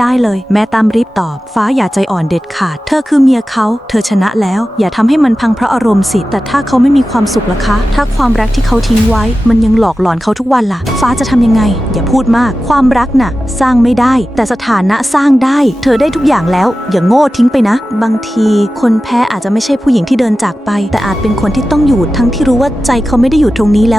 ได้เลย แม่ตามรีบตอบ ฟ้าอย่าใจอ่อนเด็ดขาด เธอคือเมียเขา เธอชนะแล้ว อย่าทำให้มันพังเพราะอารมณ์สิ แต่ถ้าเขาไม่มีความสุขล่ะคะ ถ้าความรักที่เขาทิ้งไว้ มันยังหลอกหลอนเขาทุกวันล่ะ ฟ้าจะทำยังไง อย่าพูดมาก ความรักน่ะ สร้างไม่ได้ แต่สถานะสร้างได้ เธอได้ทุกอย่างแล้ว อย่าโง่ทิ้งไปนะ บางที คนแพ้อาจจะไม่ใช่ผู้หญิงที่เดินจากไป แต่อาจเป็นคนที่ต้องอยู่ทั้งที่รู้ว่าใจเขาไม่ได้อยู่ตรงนี้แล้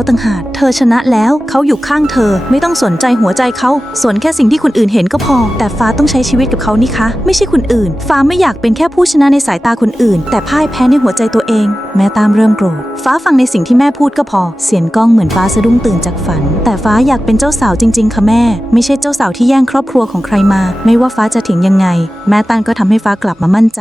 วต่างหากเธอชนะแล้ว เขาอยู่ข้างเธอ ไม่ต้องสนใจหัวใจเขาสนแค่สิ่งที่คนอื่นเห็นก็พอแต่ฟ้าาต้องใช้ชีวิตกับเขานี่คะ ไม่ใช่คนอื่น ฟ้าไม่อยากเป็นแค่ผู้ชนะในสายตาคนอื่น แต่พ่ายแพ้ในหัวใจตัวเอง แม่ตามเริ่มโกรธ ฟ้าฟังในสิ่งที่แม่พูดก็พอ เสียงก้องเหมือนฟ้าสะดุ้งตื่นจากฝัน แต่ฟ้าอยากเป็นเจ้าสาวจริง ๆ ค่ะแม่ ไม่ใช่เจ้าสาวที่แย่งครอบครัวของใครมา ไม่ว่าฟ้าจะถึงยังไง แม่ตันก็ทำให้ฟ้ากลับมามั่นใจ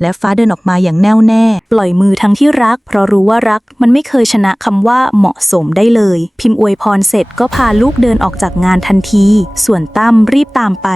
และฟ้าเดินออกมาอย่างแน่วแน่ ปล่อยมือทั้งที่รัก เพราะรู้ว่ารักมันไม่เคยชนะคำว่าเหมาะสมได้เลย พิมพ์อวยพรเสร็จก็พาลูกเดินออกจากงานทันที ส่วนตั้มรีบตามไป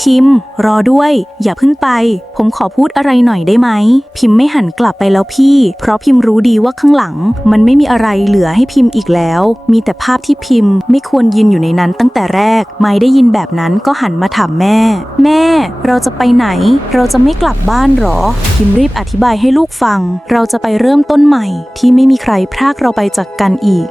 พิมพ์ รอด้วย อย่าเพิ่งไป ผมขอพูดอะไรหน่อยได้ไหม พิมพ์ไม่หันกลับไปแล้วพี่ เพราะพิมพ์รูู้้ดีว่าข้างหลัง มันไม่มีอะไรเหลือให้พิมพ์อีกแล้ว มีแต่ภาพที่พิมพ์ ไม่ควรยืนอยู่ในนั้นตั้งแต่แรก ไม่ได้ยินแบบนั้นก็หันมาถามแม่ แม่ เราจะไปไหน เราจะไม่กลับบ้านหรอ พิมพ์รีบอธิบายให้ลูกฟัง เราจะไปเริ่มต้นใหม่ ที่ไม่มีใครพรากเราไปจากกันอีก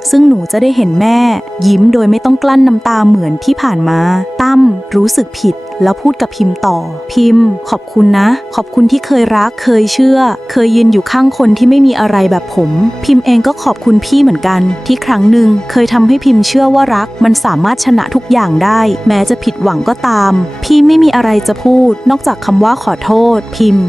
ซึ่งหนูจะได้เห็นแม่ ยิ้มโดยไม่ต้องกลั้นน้ำตาเหมือนที่ผ่านมา ตั้มรู้สึกผิดแล้วพูดกับพิมพ์ต่อ พิมพ์ ขอบคุณนะ ขอบคุณที่เคยรัก เคยเชื่อ เคยยืนอยู่ข้างคนที่ไม่มีอะไรแบบผม พิมพ์เองก็ขอบคุณพี่เหมือนกัน ที่ครั้งหนึ่งเคยทำให้พิมพ์เชื่อว่ารัก มันสามารถชนะทุกอย่างได้ แม้จะผิดหวังก็ตาม พี่ไม่มีอะไรจะพูด นอกจากคำว่าขอโทษ พิมพ์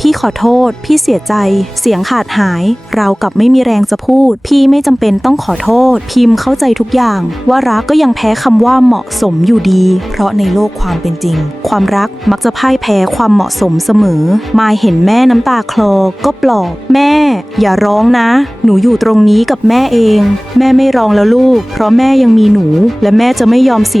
พี่ขอโทษ พี่เสียใจ เสียงขาดหาย เรากับไม่มีแรงจะพูด พี่ไม่จำเป็นต้องขอโทษ พิมพ์เข้าใจทุกอย่าง ว่ารักก็ยังแพ้คำว่าเหมาะสมอยู่ดี เพราะในโลกความเป็นจริง ความรักมักจะพ่ายแพ้ความเหมาะสมเสมอ มาเห็นแม่น้ำตาคลอก็ปลอบแม่ อย่าร้องนะนะ หนูอยู่ตรงนี้กับแม่เอง แม่ไม่ร้องแล้วลูก เพราะแม่ยังมีหนู และแม่จะไม่ยอมเสี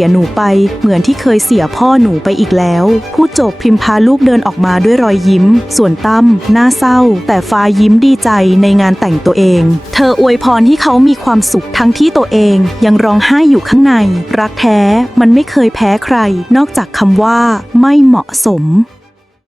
ยหนูไป เหมือนที่เคยเสียพ่อหนูไปอีกแล้ว พูดจบพิมพาลูกเดินออกมาด้วยรอยยิ้ม ส่วนตั้มหน้าเศร้า แต่ฟ้ายิ้มดีใจในงานแต่งตัวเอง เธออวยพรให้เขามีความสุขทั้งที่ตัวเอง ยังร้องไห้อยู่ข้างใน รักแท้มันไม่เคยแพ้ใคร นอกจากคำว่า ไม่เหมาะสม